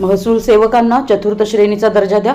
महसूल सेवकांना चतुर्थ श्रेणीचा दर्जा द्या.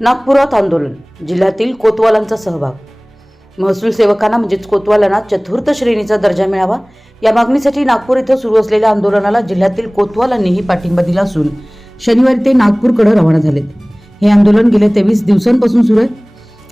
नागपुरात आंदोलन जिल्ह्यातील कोतवालांचा सहभाग. महसूल सेवकांना म्हणजेच कोतवालांना चतुर्थ श्रेणीचा दर्जा मिळावा. या मागणीसाठी नागपूर इथं सुरू असलेल्या आंदोलनाला जिल्ह्यातील कोतवालांनीही पाठिंबा दिला असून शनिवारी ते नागपूरकडे रवाना झालेत. हे आंदोलन गेल्या तेवीस दिवसांपासून सुरू आहे.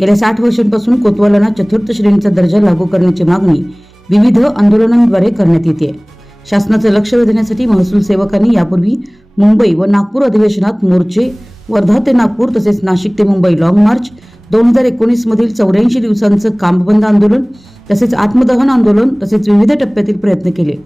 गेल्या साठ वर्षांपासून कोतवालांना चतुर्थ श्रेणीचा दर्जा लागू करण्याची मागणी विविध आंदोलनांद्वारे करण्यात येते. शासनाचं लक्ष वेधण्यासाठी महसूल सेवकांनी यापूर्वी मुंबई व नागपूर अधिवेशनात मोर्चे वर्धा ते नागपूर तसेच नाशिक ते मुंबई लाँग मार्च दोन हजार एकोणीसमधील चौऱ्याऐंशी दिवसांचं कामबंद आंदोलन तसेच आत्मदहन आंदोलन तसेच विविध टप्प्यातील प्रयत्न केले.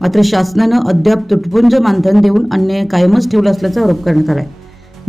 मात्र शासनानं अद्याप तुटपुंज मानधन देऊन अन्याय कायमच ठेवला असल्याचा आरोप करण्यात आलाय.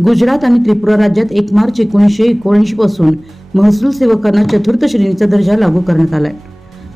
गुजरात आणि त्रिपुरा राज्यात एक मार्च एकोणीसशे एकोणऐंशी पासून महसूल सेवकांना चतुर्थ श्रेणीचा दर्जा लागू करण्यात आलाय.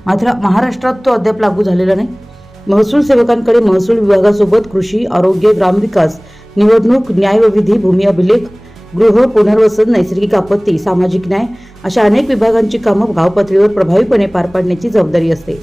मात्र महाराष्ट्रात तो अद्याप लागू झालेला नाही. महसूल सेवकांकडे महसूल विभागासोबत कृषी आरोग्य ग्रामविकास निवडणूक न्याय व विधी भूमी अभिलेख गृह पुनर्वसन नैसर्गिक आपत्ती सामाजिक न्याय अशा अनेक विभागांची कामं गावपातळीवर प्रभावीपणे पार पाडण्याची जबाबदारी असते.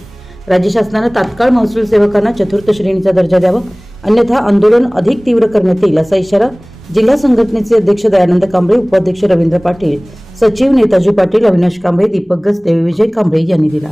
राज्य शासनानं तात्काळ महसूल सेवकांना चतुर्थ श्रेणीचा दर्जा द्यावा अन्यथा आंदोलन अधिक तीव्र करण्यात येईल असा इशारा जिल्हा संघटनेचे अध्यक्ष दयानंद कांबळे उपाध्यक्ष रवींद्र पाटील सचिव नेताजी पाटील अविनाश कांबळे दीपक गस्ते विजय कांबळे यांनी दिला.